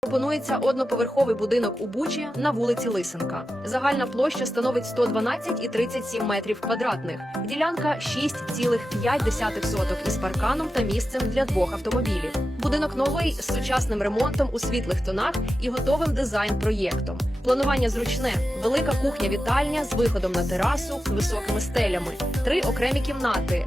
Пропонується одноповерховий будинок у Бучі на вулиці Лисенка. Загальна площа становить 112,37 метрів квадратних. Ділянка 6,5 соток із парканом та місцем для двох автомобілів. Будинок новий з сучасним ремонтом у світлих тонах і готовим дизайн-проєктом. Планування зручне, велика кухня-вітальня з виходом на терасу, високими стелями, три окремі кімнати,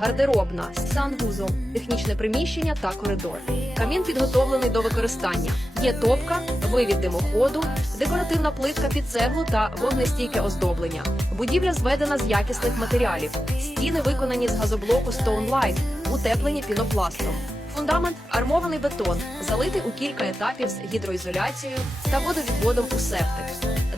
гардеробна, санвузол, технічне приміщення та коридор. Камін підготовлений до використання. Є топка, вивід димоходу, декоративна плитка під цеглу та вогнестійке оздоблення. Будівля зведена з якісних матеріалів. Стіни виконані з газоблоку Stone Light, утеплені пінопластом. Фундамент армований бетон, залитий у кілька етапів з гідроізоляцією та водовідводом у септик.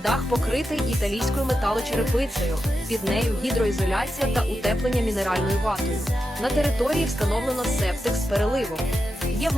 Дах покритий італійською металочерепицею, під нею гідроізоляція та утеплення мінеральною ватою. На території встановлено септик з переливом.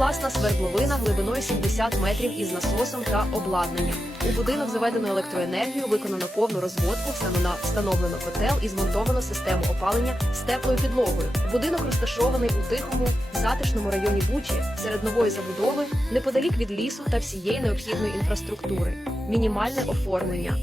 Є власна свердловина глибиною 70 метрів із насосом та обладнанням. У будинок заведено електроенергію, виконано повну розводку, встановлено, встановлено котел і змонтовано систему опалення з теплою підлогою. Будинок розташований у тихому, затишному районі Бучі, серед нової забудови, неподалік від лісу та всієї необхідної інфраструктури. Мінімальне оформлення.